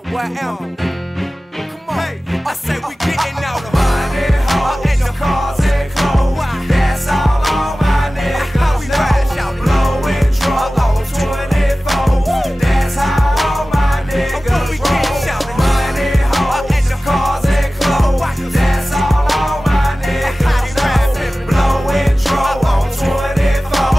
out, where am? Come on, hey, I say we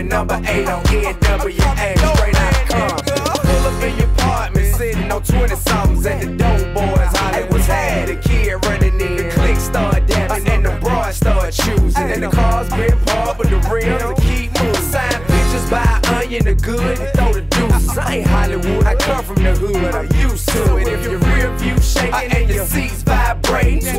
Pimpin' number eight on NWA. Straight out come. Pull up in your apartment, sitting on 20 somethings at the dope boys. Hollywood's had a kid running in. The click start dabbing and the broad start choosing. And the cars been parked, but the rims keep moving. Sign pictures by onion, the good, and throw the deuces. I ain't Hollywood, I come from the hood. I used to it. If your rear view shaking and your seats vibrating,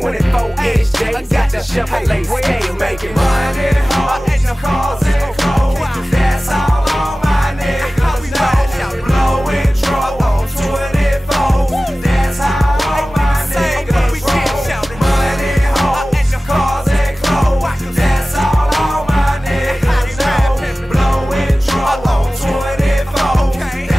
24 inch J, got the Chevrolet.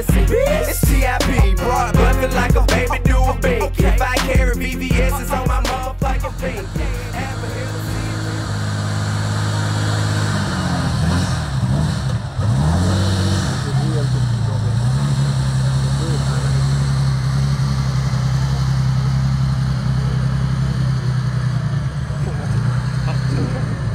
fantasy.